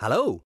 Hello!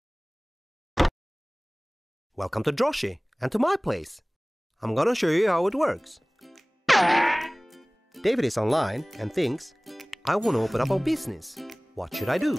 Welcome to Droshi and to my place. I'm gonna show you how it works. David is online and thinks, I want to open up a business. What should I do?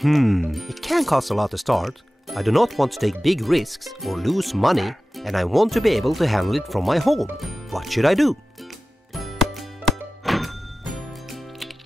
Hmm, it can cost a lot to start. I do not want to take big risks or lose money and I want to be able to handle it from my home. What should I do?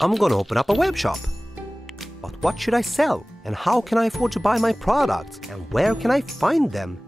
I'm gonna open up a web shop. But what should I sell? And how can I afford to buy my products? And where can I find them?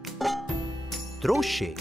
Droshi.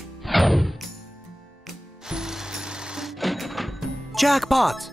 Jackpot!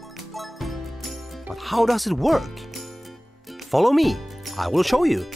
But how does it work? Follow me, I will show you.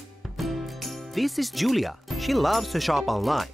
This is Julia. She loves to shop online.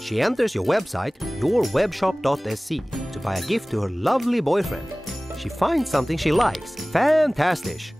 She enters your website, yourwebshop.se, to buy a gift to her lovely boyfriend. She finds something she likes. Fantastic!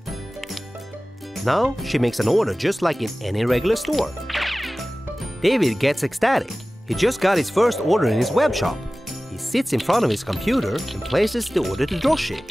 Now she makes an order just like in any regular store. David gets ecstatic. He just got his first order in his web shop. He sits in front of his computer and places the order to Droshi.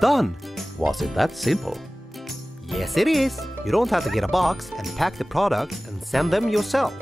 Done! Was it that simple? Yes, it is. You don't have to get a box and pack the products and send them yourself.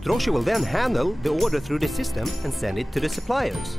Droshi will then handle the order through the system and send it to the suppliers.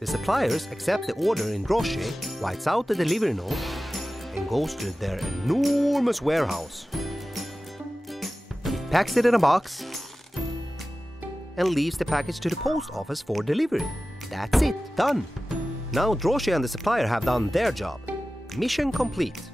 The suppliers accept the order in Droshi, writes out the delivery note, and goes to their enormous warehouse. It packs it in a box and leaves the package to the post office for delivery. That's it, done. Now Droshi and the supplier have done their job. Mission complete.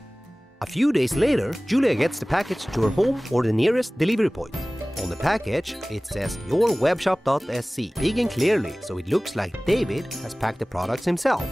A few days later, Julia gets the package to her home or the nearest delivery point. On the package, it says yourwebshop.se, big and clearly, so it looks like David has packed the products himself.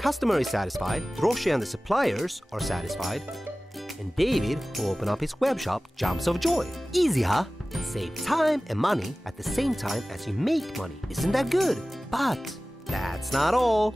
Customer is satisfied, Droshi and the suppliers are satisfied, and David, who opened up his web shop, jumps of joy. Easy, huh? Save time and money at the same time as you make money. Isn't that good? But that's not all.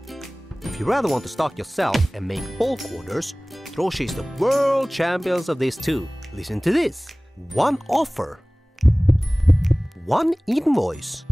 If you rather want to stock yourself and make bulk orders, Droshi is the world champions of this too. Listen to this. One offer. One invoice.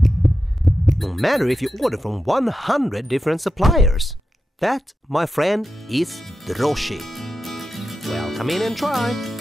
No matter if you order from 100 different suppliers. That, my friend, is Droshi. Well, come in and try.